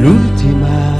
l'ultima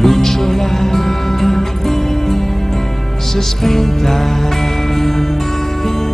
lucciola si è spenta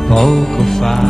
poco fa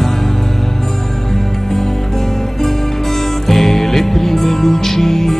e le prime luci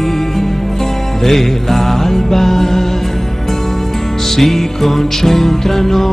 dell'alba si concentrano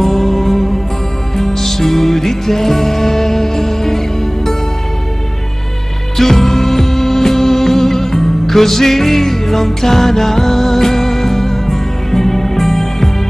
su di te. Così lontana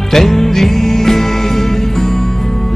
tendi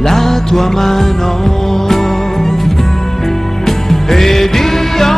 la tua mano ed io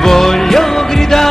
voglio gridare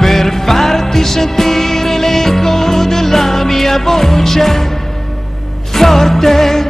per farti sentire l'eco della mia voce forte.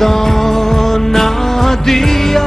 Piccola donna, Dio,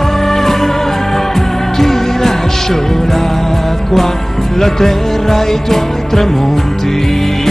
ti lascio l'acqua, la terra e i tuoi tramonti.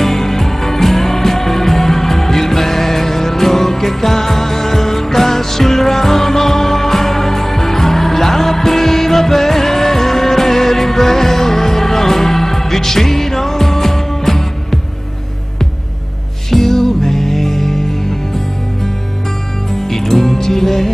Inutile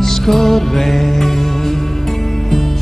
scorre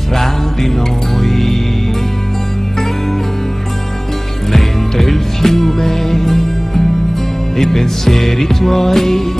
fra di noi. Mentre il fiume i pensieri tuoi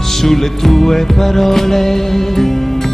sulle tue parole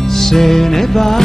se ne va.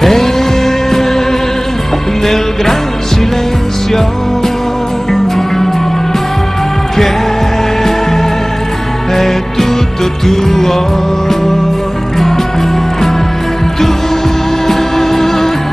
E nel gran silenzio tuo. Tu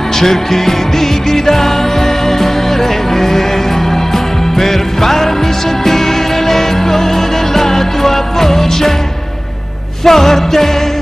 cerchi di gridare per farmi sentire l'eco della tua voce forte.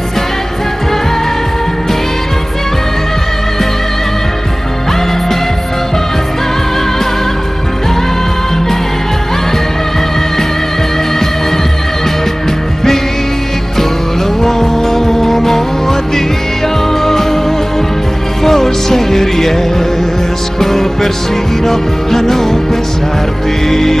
Riesco persino a non pensarti.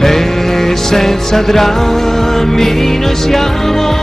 E senza drammi noi siamo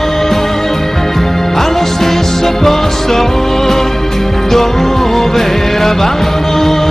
allo stesso posto dove eravamo